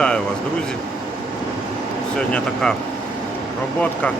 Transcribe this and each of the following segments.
Вітаю вас, друзі. Сьогодні така роботка.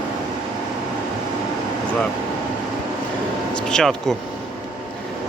Спочатку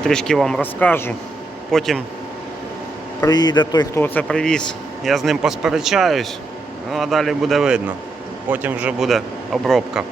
трішки вам розкажу, потім приїде той, хто це привіз, я з ним посперечаюсь, ну а далі буде видно. Потім вже буде обробка.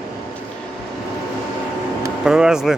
Привезли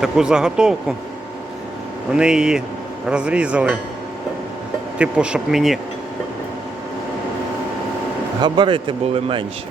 таку заготовку, вони її розрізали, типу, щоб мені габарити були менші.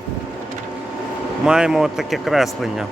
Маємо от таке креслення.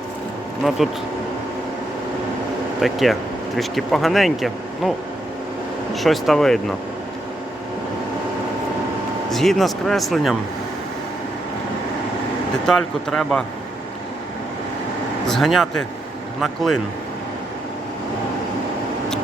Ну тут таке трішки поганеньке, ну, щось та видно. Згідно з кресленням, детальку треба зганяти на клин.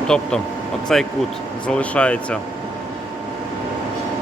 Тобто оцей кут залишається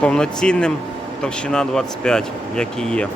повноцінним, товщина 25, як і є.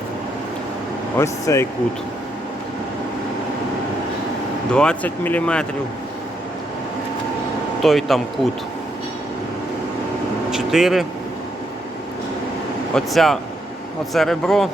Ось цей кут 20 мм. Той там кут 4. Оця, оце ребро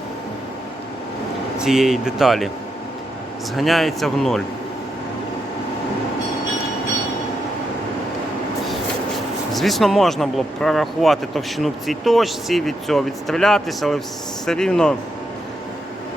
цієї деталі зганяється в ноль. Звісно, можна було прорахувати товщину в цій точці, від цього відстрілятися, але все рівно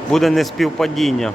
буде неспівпадіння.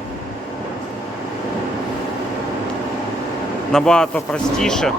Набагато простіше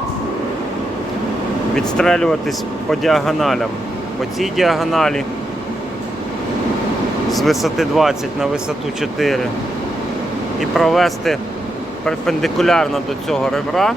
відстрелюватись по діагоналям. По цій діагоналі з висоти 20 на висоту 4 і провести перпендикулярно до цього ребра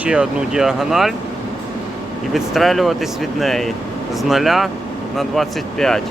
ще одну діагональ і відстрелюватись від неї з 0 на 25.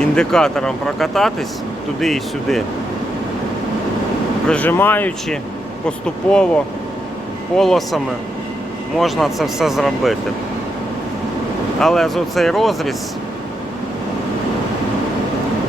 Індикатором прокататись туди і сюди, прижимаючи поступово полосами можна це все зробити. Але за цей розріз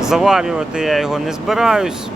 заварювати я його не збираюсь,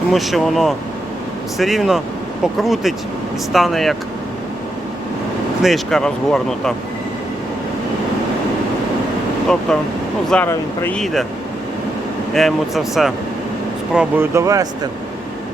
тому що воно все рівно покрутить і стане як книжка розгорнута. Тобто, ну зараз він приїде, я йому це все спробую довести.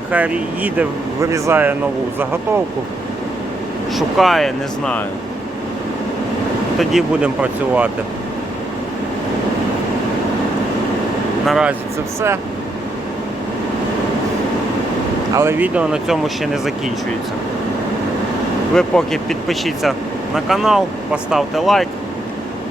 Хай їде, вирізає нову заготовку, шукає, не знаю. Тоді будемо працювати. Наразі це все. Але відео на цьому ще не закінчується. Ви поки підпишіться на канал, поставте лайк.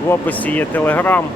В описі є телеграм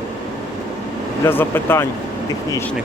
для запитань технічних.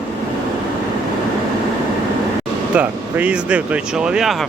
Так, приїздив той чолов'яга,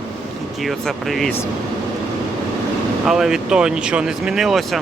який оце привіз. Але від того нічого не змінилося.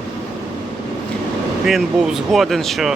Він був згоден, що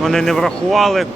вони не врахували.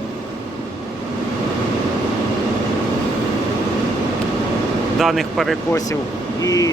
Даних перекосів і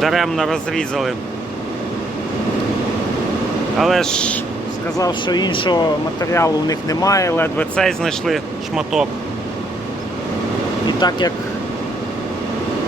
даремно розрізали. Але ж сказав, що іншого матеріалу у них немає, ледве цей знайшли шматок. І так як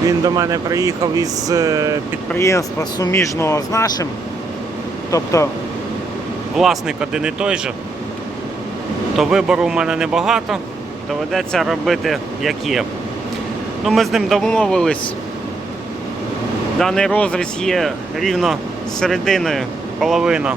він до мене приїхав із е, підприємства суміжного з нашим, тобто власник один і той же, то вибору в мене небагато, доведеться робити як є. Ну, Ми з ним домовились. Даний розріз є рівно серединою, половина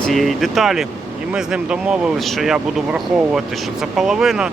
цієї деталі. І ми з ним домовились, що я буду враховувати, що це половина,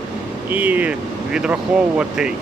і відраховувати,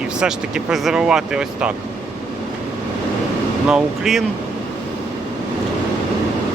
і все ж таки презервувати ось так. На уклін.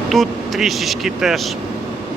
Тут трішечки теж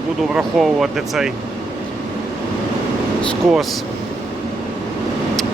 буду враховувати цей скос.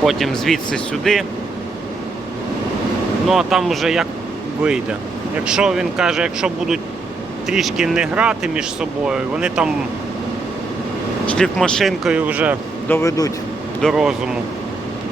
Потім звідси сюди. Ну а там уже як вийде. Якщо він каже, якщо будуть трішки не грати між собою, вони там шліфмашинкою вже доведуть до розуму.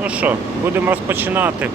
Ну що, будемо розпочинати,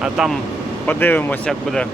а там подивимось, як буде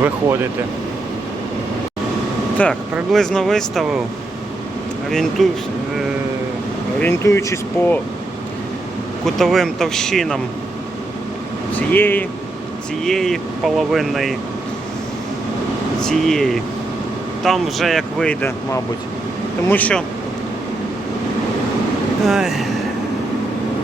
виходити. Так, приблизно виставив, е, орієнтуючись по кутовим товщинам цієї, цієї половинної цієї. Там вже як вийде, мабуть. Тому що,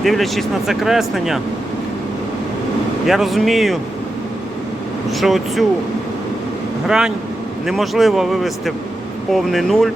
дивлячись на це креслення, я розумію, що цю грань неможливо вивести в повний нуль,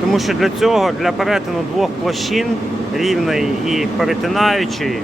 тому що для цього, для перетину двох площин рівної і перетинаючої,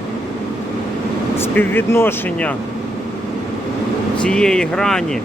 співвідношення цієї грані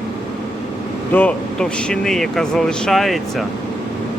до товщини, яка залишається,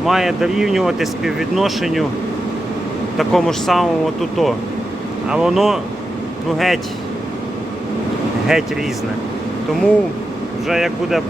має дорівнювати співвідношенню такому ж самому туто. А воно ну геть, геть різне. Тому вже як буде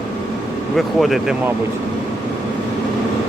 виходити, мабуть.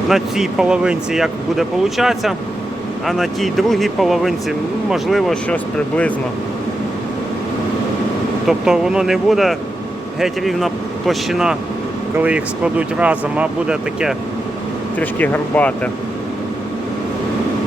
На цій половинці як буде получатися, а на тій другій половинці, можливо, щось приблизно. Тобто воно не буде геть рівна площина, коли їх складуть разом, а буде таке трішки горбате.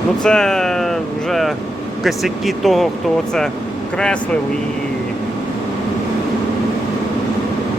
Ну це вже косяки того, хто це креслив і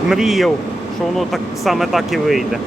мріяв, що воно так саме так і вийде.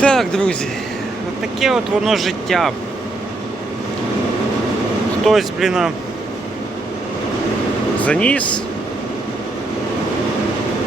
Так, друзі, таке от воно життя. Хтось, блін, заніс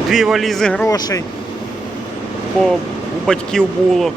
дві валізи грошей, по у батьків було.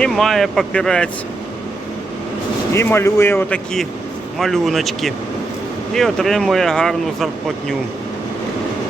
І має папірець. І малює отакі малюночки. І отримує гарну зарплатню.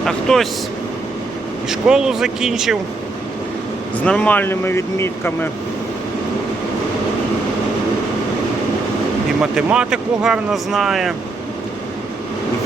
А хтось і школу закінчив з нормальними відмітками. І математику гарно знає,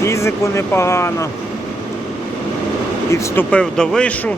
фізику непогано. І вступив до вишу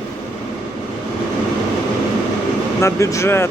на бюджет,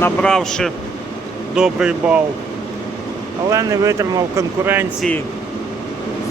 набравши добрий бал, але не витримав конкуренції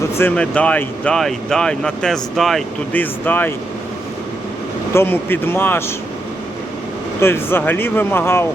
за цими дай, дай, дай, на те здай, туди здай, тому підмаш. Хтось взагалі вимагав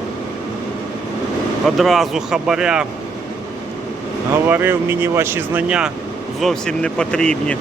одразу хабаря. Говорив, мені ваші знання зовсім не потрібні.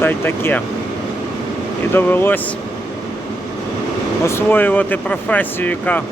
Та й таке. І довелось освоювати професію, яка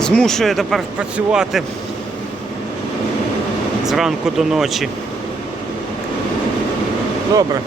змушує тепер працювати зранку до ночі. Добре.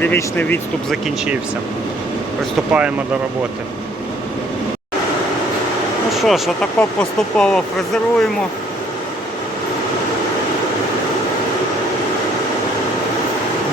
Ліричний відступ закінчився. Приступаємо до роботи. Що ж, отако поступово фрезеруємо.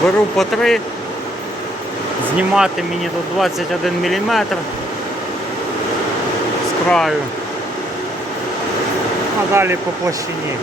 Беру по 3, знімати мені тут 21 мм з краю, а далі по площині.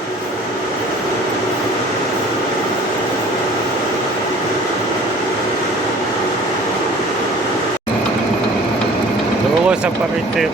Довелося перейти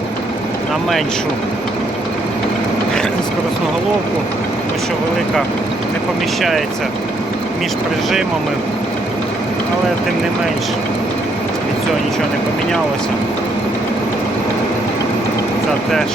на меншу скоросну головку, тому що велика не поміщається між прижимами, але тим не менш від цього нічого не помінялося. Це теж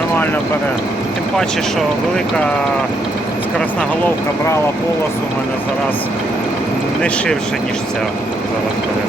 нормально бере. Тим паче, що велика скоросна головка брала полосу у мене зараз не ширше, ніж ця зараз бере.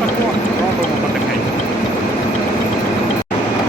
Так о, робимо потихеньку.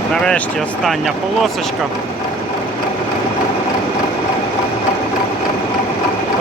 Нарешті остання полосочка.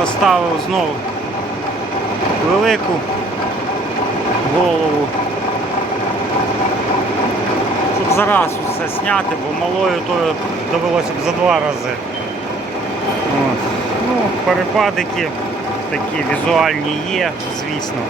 Поставив знову велику голову. Щоб зараз все зняти, бо малою то довелося б за два рази. От. Ну, перепадики такі візуальні є, звісно.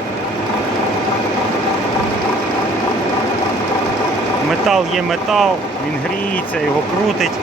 Метал є метал, він гріється, його крутить,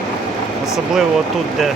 особливо тут, де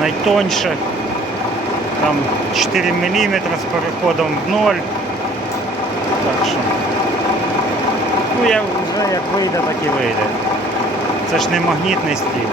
найтоньше. Там 4 мм з переходом в 0. Так що. Ну я вже як вийде, так і вийде. Це ж не магнітний стіл.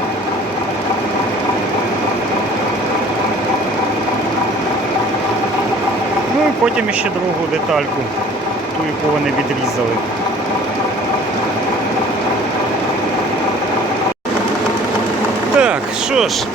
Ну і потім ще другу детальку, ту, яку вони відрізали. Так, що ж,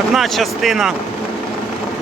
одна частина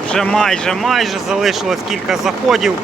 вже майже майже залишилось кілька заходів.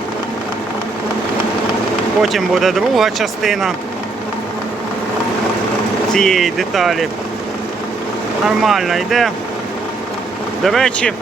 Потім буде друга частина цієї деталі. Нормально йде. До речі,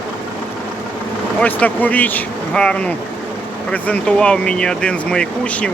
ось таку річ гарну презентував мені один з моїх учнів.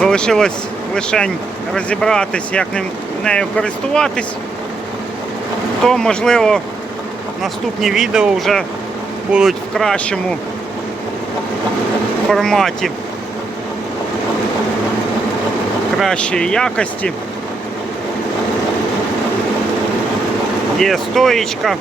Залишилось лише розібратись, як ним, нею користуватись, то можливо наступні відео вже будуть в кращому форматі кращої якості. Є стоїчка,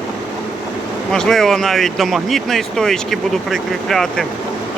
можливо навіть до магнітної стоїчки буду прикріпляти.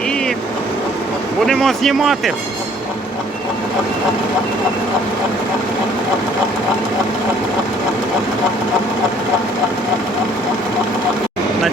І будемо знімати.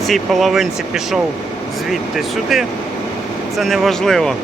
На цій половинці пішов звідти сюди. Це не важливо.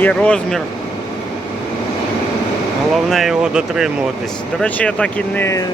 Є розмір. Головне його дотримуватись. До речі, я так і не,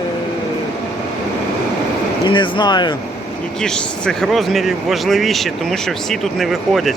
і не знаю, які ж з цих розмірів важливіші, тому що всі тут не виходять.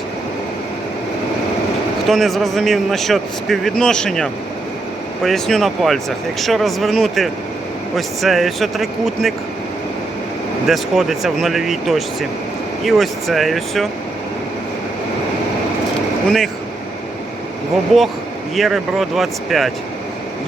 Хто не зрозумів насчет співвідношення, поясню на пальцях. Якщо розвернути ось цей ось трикутник, де сходиться в нульовій точці, і ось цей ось. У них в обох є ребро 25.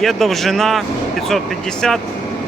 Є довжина 550,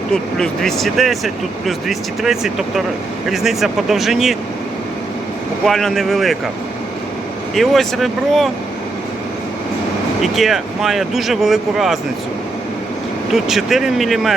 тут плюс 210, тут плюс 230, тобто різниця по довжині буквально невелика. І ось ребро, яке має дуже велику різницю. Тут 4 мм,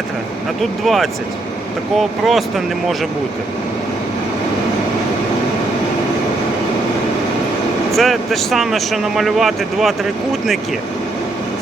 а тут 20. Такого просто не може бути. Це те ж саме, що намалювати два трикутники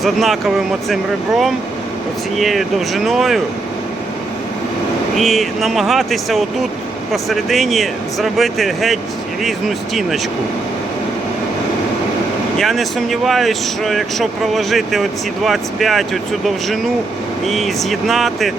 з однаковим оцим ребром, оцією довжиною, і намагатися отут посередині зробити геть різну стіночку. Я не сумніваюся, що якщо проложити оці 25, оцю довжину і з'єднати,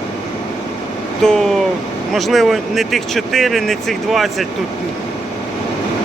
то можливо не тих 4, не цих 20 тут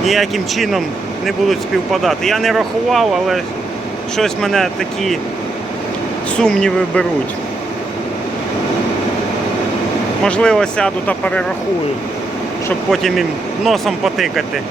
ніяким чином не будуть співпадати. Я не рахував, але щось мене такі сумніви беруть. Можливо, сяду та перерахую, щоб потім їм носом потикати.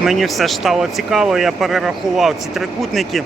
Мені все ж стало цікаво, я перерахував ці трикутники.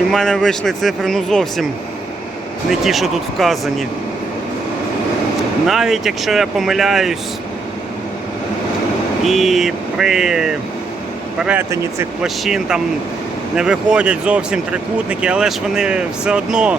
І в мене вийшли цифри ну зовсім не ті, що тут вказані. Навіть якщо я помиляюсь, і при перетині цих площин там не виходять зовсім трикутники, але ж вони все одно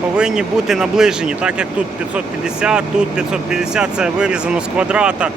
повинні бути наближені, так як тут 550, тут 550 це вирізано з квадрата,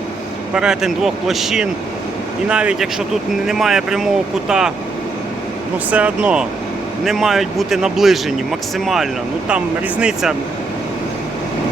перетин двох площин. І навіть якщо тут немає прямого кута, ну все одно не мають бути наближені максимально. Ну там різниця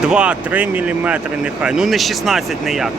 2-3 мм нехай, ну не 16 ніяк.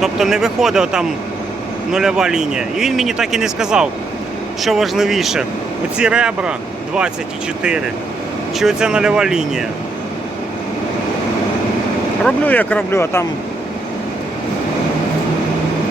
Тобто не виходить там нульова лінія. І він мені так і не сказав, що важливіше. Оці ребра 24 чи оця нульова лінія. Роблю як роблю, а там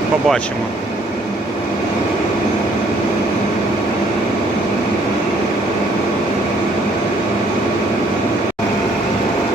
побачимо.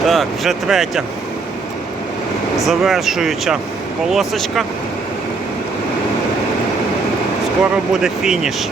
Так, вже третя завершуюча полосочка. Скоро буде фініш.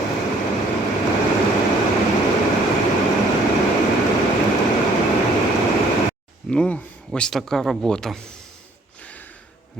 Ну, ось така робота.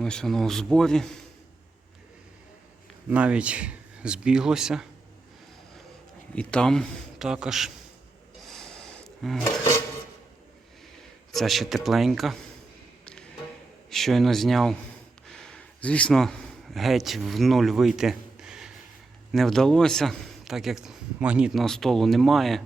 Ось воно в зборі. Навіть збіглося. І там також. От. Ця ще тепленька. Щойно зняв. Звісно, геть в нуль вийти не вдалося, так як магнітного столу немає.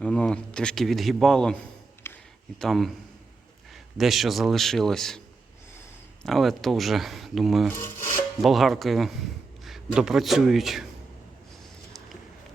Воно трішки відгибало і там дещо залишилось. Але то вже, думаю, болгаркою допрацюють.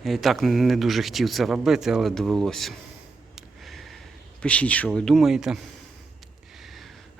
Я і так не дуже хотів це робити, але довелося. Пишіть, що ви думаєте.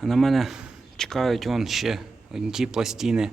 А на мене чекають вон ще ті пластини.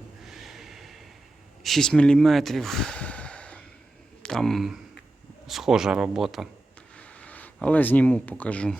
6 мм. Там схожа робота. Але зніму, покажу.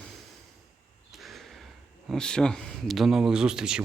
Ну все, до нових зустрічей.